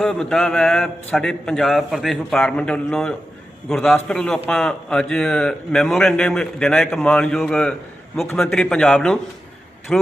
ਮੁੱਖ ਮੁੱਦਾ ਹੈ ਸਾਡੇ ਪੰਜਾਬ ਪ੍ਰਦੇਸ਼ ਪਾਰਲੀਮੈਂਟ ਵੱਲੋਂ ਗੁਰਦਾਸਪੁਰ ਵੱਲੋਂ ਆਪਾਂ ਅੱਜ ਮੈਮੋਰੈਂਡਮ ਦੇਣਾ ਇੱਕ ਮਾਨਯੋਗ ਮੁੱਖ ਮੰਤਰੀ ਪੰਜਾਬ ਨੂੰ ਥਰੂ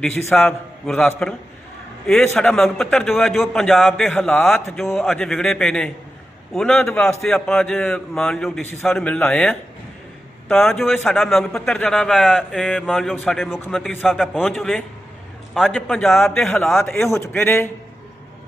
ਡੀਸੀ ਸਾਹਿਬ ਗੁਰਦਾਸਪੁਰ। ਇਹ ਸਾਡਾ ਮੰਗ ਪੱਤਰ ਜੋ ਹੈ, ਜੋ ਪੰਜਾਬ ਦੇ ਹਾਲਾਤ ਜੋ ਅੱਜ ਵਿਗੜੇ ਪਏ ਨੇ, ਉਹਨਾਂ ਦੇ ਵਾਸਤੇ ਆਪਾਂ ਅੱਜ ਮਾਨਯੋਗ ਡੀਸੀ ਸਾਹਿਬ ਨੂੰ ਮਿਲਣ ਆਏ ਆ ਤਾਂ ਜੋ ਇਹ ਸਾਡਾ ਮੰਗ ਪੱਤਰ ਜਿਹੜਾ ਵਾ, ਇਹ ਮਾਨਯੋਗ ਸਾਡੇ ਮੁੱਖ ਮੰਤਰੀ ਸਾਹਿਬ ਤੱਕ ਪਹੁੰਚ ਜਾਵੇ। ਅੱਜ ਪੰਜਾਬ ਦੇ ਹਾਲਾਤ ਇਹ ਹੋ ਚੁੱਕੇ ਨੇ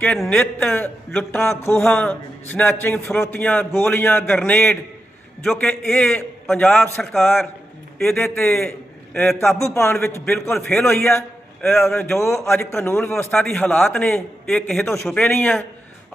ਕਿ ਨਿਤ ਲੁੱਟਾਂ ਖੋਹਾਂ ਸਨੈਚਿੰਗ ਫਰੋਤੀਆਂ, ਗੋਲੀਆਂ ਗਰਨੇਡ ਜੋ ਕਿ ਇਹ ਪੰਜਾਬ ਸਰਕਾਰ ਇਹਦੇ ਤੇ ਕਾਬੂ ਪਾਉਣ ਵਿੱਚ ਬਿਲਕੁਲ ਫੇਲ ਹੋਈ ਹੈ। ਜੋ ਅੱਜ ਕਾਨੂੰਨ ਵਿਵਸਥਾ ਦੀ ਹਾਲਾਤ ਨੇ, ਇਹ ਕਿਸੇ ਤੋਂ ਛੁਪੇ ਨਹੀਂ ਹੈ।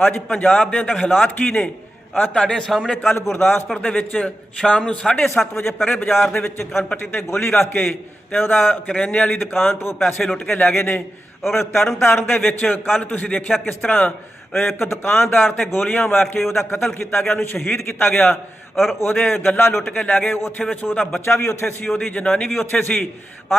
ਅੱਜ ਪੰਜਾਬ ਦੇ ਅੰਦਰ ਹਾਲਾਤ ਕੀ ਨੇ? ਆ ਤੁਹਾਡੇ ਸਾਹਮਣੇ ਕੱਲ ਗੁਰਦਾਸਪੁਰ ਦੇ ਵਿੱਚ ਸ਼ਾਮ ਨੂੰ 7:30 ਵਜੇ ਪਰੇ ਬਾਜ਼ਾਰ ਦੇ ਵਿੱਚ ਕਨਪੱਟੀ ਤੇ ਗੋਲੀ ਰੱਖ ਕੇ ਤੇ ਉਹਦਾ ਕਰਿਆਨੇ ਵਾਲੀ ਦੁਕਾਨ ਤੋਂ ਪੈਸੇ ਲੁੱਟ ਕੇ ਲੈ ਗਏ ਨੇ। ਔਰ ਤਰਨਤਾਰਨ ਦੇ ਵਿੱਚ ਕੱਲ ਤੁਸੀਂ ਦੇਖਿਆ ਕਿਸ ਤਰ੍ਹਾਂ ਇੱਕ ਦੁਕਾਨਦਾਰ ਤੇ ਗੋਲੀਆਂ ਮਾਰ ਕੇ ਉਹਦਾ ਕਤਲ ਕੀਤਾ ਗਿਆ, ਉਹਨੂੰ ਸ਼ਹੀਦ ਕੀਤਾ ਗਿਆ। ਔਰ ਉਹਦੇ ਗੱਲਾਂ ਲੁੱਟ ਕੇ ਲੈ ਗਏ। ਉੱਥੇ ਵਿੱਚ ਉਹਦਾ ਬੱਚਾ ਵੀ ਉੱਥੇ ਸੀ, ਉਹਦੀ ਜਨਾਨੀ ਵੀ ਉੱਥੇ ਸੀ।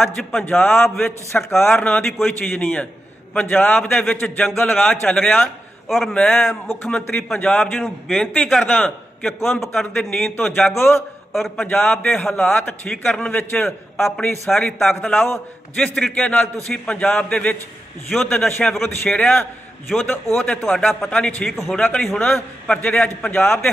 ਅੱਜ ਪੰਜਾਬ ਵਿੱਚ ਸਰਕਾਰ ਨਾਂ ਦੀ ਕੋਈ ਚੀਜ਼ ਨਹੀਂ ਹੈ। ਪੰਜਾਬ ਦੇ ਵਿੱਚ ਜੰਗਲ ਰਾਜ ਚੱਲ ਰਿਹਾ। ਔਰ ਮੈਂ ਮੁੱਖ ਮੰਤਰੀ ਪੰਜਾਬ ਜੀ ਨੂੰ ਬੇਨਤੀ ਕਰਦਾ ਕਿ ਕੁੰਭ ਕਰਨ ਦੇ ਨੀਂਦ ਤੋਂ ਜਾਗੋ ਔਰ ਪੰਜਾਬ ਦੇ ਹਾਲਾਤ ਠੀਕ ਕਰਨ ਵਿੱਚ ਆਪਣੀ ਸਾਰੀ ਤਾਕਤ ਲਾਓ। ਜਿਸ ਤਰੀਕੇ ਨਾਲ ਤੁਸੀਂ ਪੰਜਾਬ ਦੇ ਵਿੱਚ ਯੁੱਧ ਨਸ਼ਿਆਂ ਵਿਰੁੱਧ ਛੇੜਿਆ, ਯੁੱਧ ਉਹ ਤੇ ਤੁਹਾਡਾ ਪਤਾ ਨਹੀਂ ਠੀਕ ਹੋਣਾ ਕਿ ਨਹੀਂ ਹੋਣਾ, ਪਰ ਜਿਹੜੇ ਅੱਜ ਪੰਜਾਬ ਦੇ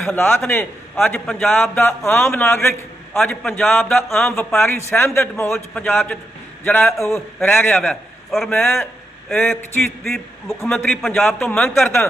ਹਾਲਾਤ ਨੇ, ਅੱਜ ਪੰਜਾਬ ਦਾ ਆਮ ਨਾਗਰਿਕ, ਅੱਜ ਪੰਜਾਬ ਦਾ ਆਮ ਵਪਾਰੀ ਸਹਿਮ ਦੇ ਮਾਹੌਲ 'ਚ ਪੰਜਾਬ 'ਚ ਜਿਹੜਾ ਉਹ ਰਹਿ ਗਿਆ ਵਾ। ਔਰ ਮੈਂ ਇੱਕ ਚੀਜ਼ ਦੀ ਮੁੱਖ ਮੰਤਰੀ ਪੰਜਾਬ ਤੋਂ ਮੰਗ ਕਰਦਾ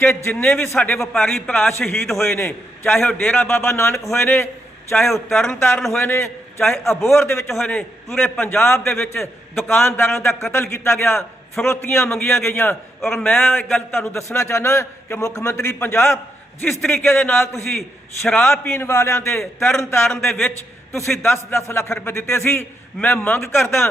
ਕਿ ਜਿੰਨੇ ਵੀ ਸਾਡੇ ਵਪਾਰੀ ਭਰਾ ਸ਼ਹੀਦ ਹੋਏ ਨੇ, ਚਾਹੇ ਉਹ ਡੇਰਾ ਬਾਬਾ ਨਾਨਕ ਹੋਏ ਨੇ, ਚਾਹੇ ਉਹ ਤਰਨਤਾਰਨ ਹੋਏ ਨੇ, ਚਾਹੇ ਅਬੋਰ ਦੇ ਵਿੱਚ ਹੋਏ ਨੇ, ਪੂਰੇ ਪੰਜਾਬ ਦੇ ਵਿੱਚ ਦੁਕਾਨਦਾਰਾਂ ਦਾ ਕਤਲ ਕੀਤਾ ਗਿਆ, ਫਰੋਤੀਆਂ ਮੰਗੀਆਂ ਗਈਆਂ। ਔਰ ਮੈਂ ਇਹ ਗੱਲ ਤੁਹਾਨੂੰ ਦੱਸਣਾ ਚਾਹਨਾ ਕਿ ਮੁੱਖ ਮੰਤਰੀ ਪੰਜਾਬ, ਜਿਸ ਤਰੀਕੇ ਦੇ ਨਾਲ ਤੁਸੀਂ ਸ਼ਰਾਬ ਪੀਣ ਵਾਲਿਆਂ ਦੇ ਤਰਨਤਾਰਨ ਦੇ ਵਿੱਚ ਤੁਸੀਂ 10-10 ਲੱਖ ਰੁਪਏ ਦਿੱਤੇ ਸੀ। ਮੈਂ ਮੰਗ ਕਰਦਾ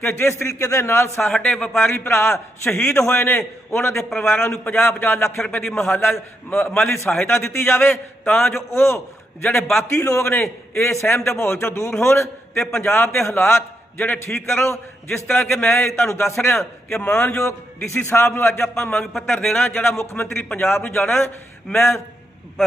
ਕਿ ਜਿਸ ਤਰੀਕੇ ਦੇ ਨਾਲ ਸਾਡੇ ਵਪਾਰੀ ਭਰਾ ਸ਼ਹੀਦ ਹੋਏ ਨੇ, ਉਹਨਾਂ ਦੇ ਪਰਿਵਾਰਾਂ ਨੂੰ 50-50 ਲੱਖ ਰੁਪਏ ਦੀ ਮਹਾਲਾ, ਮ- ਮਾਲੀ ਸਹਾਇਤਾ ਦਿੱਤੀ ਜਾਵੇ, ਤਾਂ ਜੋ ਉਹ ਜਿਹੜੇ ਬਾਕੀ ਲੋਕ ਨੇ, ਇਹ ਸਹਿਮ ਦੇ ਮਾਹੌਲ ਚੋਂ ਦੂਰ ਹੋਣ ਤੇ ਪੰਜਾਬ ਦੇ ਹਾਲਾਤ ਜਿਹੜੇ ਠੀਕ ਕਰੋ ਜਿਸ ਤਰ੍ਹਾਂ ਕਿ ਮੈਂ ਇਹ ਤੁਹਾਨੂੰ ਦੱਸ ਰਿਹਾ ਕਿ ਮਾਨਯੋਗ ਡੀਸੀ ਸਾਹਿਬ ਨੂੰ ਅੱਜ ਆਪਾਂ ਮੰਗ ਪੱਤਰ ਦੇਣਾ, ਜਿਹੜਾ ਮੁੱਖ ਮੰਤਰੀ ਪੰਜਾਬ ਨੂੰ ਜਾਣਾ। ਮੈਂ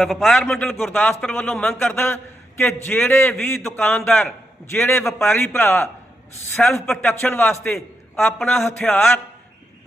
ਵਪਾਰ ਮੰਡਲ ਗੁਰਦਾਸਪੁਰ ਵੱਲੋਂ ਮੰਗ ਕਰਦਾ ਕਿ ਜਿਹੜੇ ਵੀ ਦੁਕਾਨਦਾਰ, ਜਿਹੜੇ ਵਪਾਰੀ ਭਰਾ ਸੈਲਫ ਪ੍ਰੋਟੈਕਸ਼ਨ ਵਾਸਤੇ ਆਪਣਾ ਹਥਿਆਰ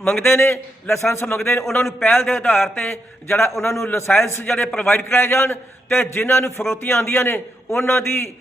ਮੰਗਦੇ ਨੇ, ਲਾਇਸੈਂਸ ਮੰਗਦੇ ਨੇ, ਉਹਨਾਂ ਨੂੰ ਪਹਿਲ ਦੇ ਆਧਾਰ ਤੇ ਜਿਹੜਾ ਉਹਨਾਂ ਨੂੰ ਲਾਇਸੈਂਸ ਜਿਹੜੇ ਪ੍ਰੋਵਾਈਡ ਕਰਾਏ ਜਾਣ ਤੇ ਜਿਨ੍ਹਾਂ ਨੂੰ ਫਰੋਤੀਆਂ ਆਉਂਦੀਆਂ ਨੇ, ਉਹਨਾਂ ਦੀ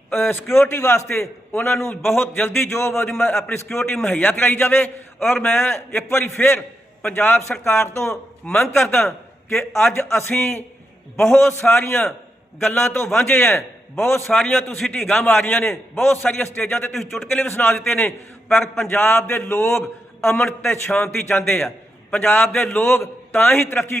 ਸਿਕਿਉਰਿਟੀ ਵਾਸਤੇ ਉਹਨਾਂ ਨੂੰ ਬਹੁਤ ਜਲਦੀ ਜੋ ਉਹਦੀ ਆਪਣੀ ਸਿਕਿਉਰਿਟੀ ਮੁਹੱਈਆ ਕਰਾਈ ਜਾਵੇ। ਔਰ ਮੈਂ ਇੱਕ ਵਾਰੀ ਫੇਰ ਪੰਜਾਬ ਸਰਕਾਰ ਤੋਂ ਮੰਗ ਕਰਦਾ ਕਿ ਅੱਜ ਅਸੀਂ ਬਹੁਤ ਸਾਰੀਆਂ ਗੱਲਾਂ ਤੋਂ ਵਾਂਝੇ ਐ ਬਹੁਤ ਸਾਰੀਆਂ ਤੁਸੀਂ ਢੀਂਗਾਂ ਮਾਰੀਆਂ ਨੇ, ਬਹੁਤ ਸਾਰੀਆਂ ਸਟੇਜਾਂ ਤੇ ਤੁਸੀਂ ਚੁਟਕਲੇ ਵੀ ਸੁਣਾ ਦਿੱਤੇ ਨੇ, ਪਰ ਪੰਜਾਬ ਦੇ ਲੋਕ ਅਮਨ ਤੇ ਸ਼ਾਂਤੀ ਚਾਹੁੰਦੇ ਆ। ਪੰਜਾਬ ਦੇ ਲੋਕ ਤਾਂ ਹੀ ਤਰੱਕੀ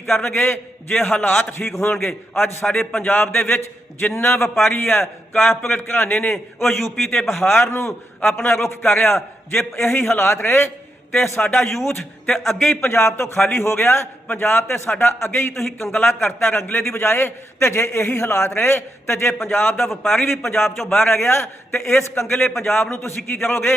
ਕਰਨਗੇ ਜੇ ਹਾਲਾਤ ਠੀਕ ਹੋਣਗੇ। ਅੱਜ ਸਾਡੇ ਪੰਜਾਬ ਦੇ ਵਿੱਚ ਜਿੰਨਾ ਵਪਾਰੀ ਹੈ ਕਾਰਪੋਰੇਟ ਘਰਾਣੇ ਨੇ, ਉਹ ਯੂਪੀ ਤੇ ਬਿਹਾਰ ਨੂੰ ਆਪਣਾ ਰੁਖ ਕਰ ਰਿਹਾ। ਜੇ ਇਹੀ ਹਾਲਾਤ ਰਹੇ ਤੇ ਸਾਡਾ ਯੂਥ ਤੇ ਅੱਗੇ ਹੀ ਪੰਜਾਬ ਤੋਂ ਖਾਲੀ ਹੋ ਗਿਆ। ਪੰਜਾਬ ਤੇ ਸਾਡਾ ਅੱਗੇ ਹੀ ਤੁਸੀਂ ਕੰਗਲਾ ਕਰਤਾ ਰੰਗਲੇ ਦੀ ਬਜਾਏ। ਤੇ ਜੇ ਇਹੀ ਹਾਲਾਤ ਰਹੇ, ਤੇ ਜੇ ਪੰਜਾਬ ਦਾ ਵਪਾਰੀ ਵੀ ਪੰਜਾਬ ਚੋਂ ਬਾਹਰ ਆ ਗਿਆ, ਤੇ ਇਸ ਕੰਗਲੇ ਪੰਜਾਬ ਨੂੰ ਤੁਸੀਂ ਕੀ ਕਰੋਗੇ?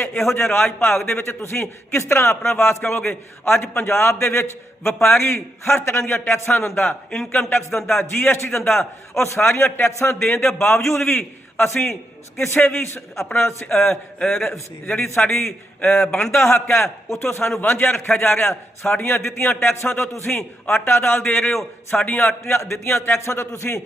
ਇਹੋ ਜਿਹੇ ਰਾਜ ਭਾਗ ਦੇ ਵਿੱਚ ਤੁਸੀਂ ਕਿਸ ਤਰ੍ਹਾਂ ਆਪਣਾ ਵਾਸ ਕਰੋਗੇ? ਅੱਜ ਪੰਜਾਬ ਦੇ ਵਿੱਚ ਵਪਾਰੀ ਹਰ ਤਰ੍ਹਾਂ ਦੀਆਂ ਟੈਕਸਾਂ ਦਿੰਦਾ ਇਨਕਮ ਟੈਕਸ ਦਿੰਦਾ ਜੀਐਸਟੀ ਦਿੰਦਾ ਔਰ ਸਾਰੀਆਂ ਟੈਕਸਾਂ ਦੇਣ ਦੇ ਬਾਵਜੂਦ ਵੀ ਅਸੀਂ ਕਿਸੇ ਵੀ ਸ- ਆਪਣਾ ਸ- ਅ, ਅ, ਜਿਹੜੀ ਸਾਡੀ ਅ, ਬਣਦਾ ਹੱਕ ਹੈ ਉੱਥੋਂ ਸਾਨੂੰ ਵਾਂਝਿਆ ਰੱਖਿਆ ਜਾ ਰਿਹਾ। ਸਾਡੀਆਂ ਦਿੱਤੀਆਂ ਟੈਕਸਾਂ ਤੋਂ ਤੁਸੀਂ ਆਟਾ ਦਾਲ ਦੇ ਰਹੇ ਹੋ। ਸਾਡੀਆਂ ਆਟੀਆਂ- ਦਿੱਤੀਆਂ ਟੈਕਸਾਂ ਤੋਂ ਤੁਸੀਂ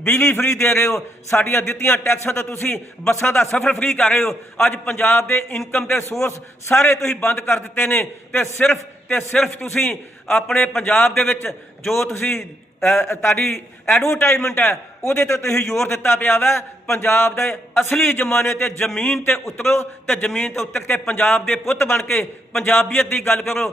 ਬਿਜਲੀ ਫ੍ਰੀ ਦੇ ਰਹੇ ਹੋ। ਸਾਡੀਆਂ ਦਿੱਤੀਆਂ ਟੈਕਸਾਂ ਤੋਂ ਤੁਸੀਂ ਬੱਸਾਂ ਦਾ ਸਫ਼ਰ ਫ੍ਰੀ ਕਰ ਰਹੇ ਹੋ। ਅੱਜ ਪੰਜਾਬ ਦੇ ਇਨਕਮ ਦੇ ਸੋਰਸ ਸਾਰੇ ਤੁਸੀਂ ਬੰਦ ਕਰ ਦਿੱਤੇ ਨੇ। ਤੇ ਸਿਰਫ ਤੇ ਸਿਰਫ ਤੁਸੀਂ ਆਪਣੇ ਪੰਜਾਬ ਦੇ ਵਿੱਚ ਜੋ ਤੁਸੀਂ ਤੁਹਾਡੀ ਐਡਵਰਟਾਈਜ਼ਮੈਂਟ ਹੈ, ਉਹਦੇ ਤੇ ਤੁਸੀਂ ਜ਼ੋਰ ਦਿੱਤਾ ਪਿਆ ਵਾ। ਪੰਜਾਬ ਦੇ ਅਸਲੀ ਜਮਾਨੇ ਤੇ ਜ਼ਮੀਨ ਤੇ ਉਤਰੋ ਤੇ ਜ਼ਮੀਨ ਤੇ ਉਤਰ ਕੇ ਪੰਜਾਬ ਦੇ ਪੁੱਤ ਬਣ ਕੇ ਪੰਜਾਬੀਅਤ ਦੀ ਗੱਲ ਕਰੋ,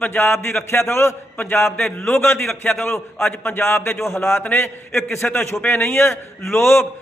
ਪੰਜਾਬ ਦੀ ਰੱਖਿਆ ਕਰੋ, ਪੰਜਾਬ ਦੇ ਲੋਕਾਂ ਦੀ ਰੱਖਿਆ ਕਰੋ। ਅੱਜ ਪੰਜਾਬ ਦੇ ਜੋ ਹਾਲਾਤ ਨੇ, ਇਹ ਕਿਸੇ ਤੋਂ ਛੁਪੇ ਨਹੀਂ ਹੈ। ਲੋਕ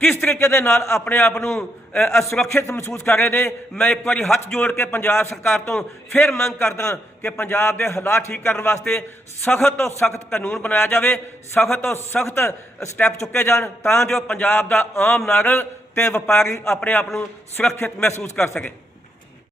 ਕਿਸ ਤਰੀਕੇ ਦੇ ਨਾਲ ਆਪਣੇ ਆਪ ਨੂੰ ਅਸੁਰੱਖਿਅਤ ਮਹਿਸੂਸ ਕਰ ਰਹੇ ਨੇ? ਮੈਂ ਇੱਕ ਵਾਰੀ ਹੱਥ ਜੋੜ ਕੇ ਪੰਜਾਬ ਸਰਕਾਰ ਤੋਂ ਫਿਰ ਮੰਗ ਕਰਦਾ ਕਿ ਪੰਜਾਬ ਦੇ ਹਾਲਾਤ ਠੀਕ ਕਰਨ ਵਾਸਤੇ ਸਖਤ ਤੋਂ ਸਖਤ ਕਾਨੂੰਨ ਬਣਾਇਆ ਜਾਵੇ, ਸਖਤ ਤੋਂ ਸਖਤ ਸਟੈਪ ਚੁੱਕੇ ਜਾਣ, ਤਾਂ ਜੋ ਪੰਜਾਬ ਦਾ ਆਮ ਨਾਗਰਿਕ ਤੇ ਵਪਾਰੀ ਆਪਣੇ ਆਪ ਨੂੰ ਸੁਰੱਖਿਅਤ ਮਹਿਸੂਸ ਕਰ ਸਕੇ।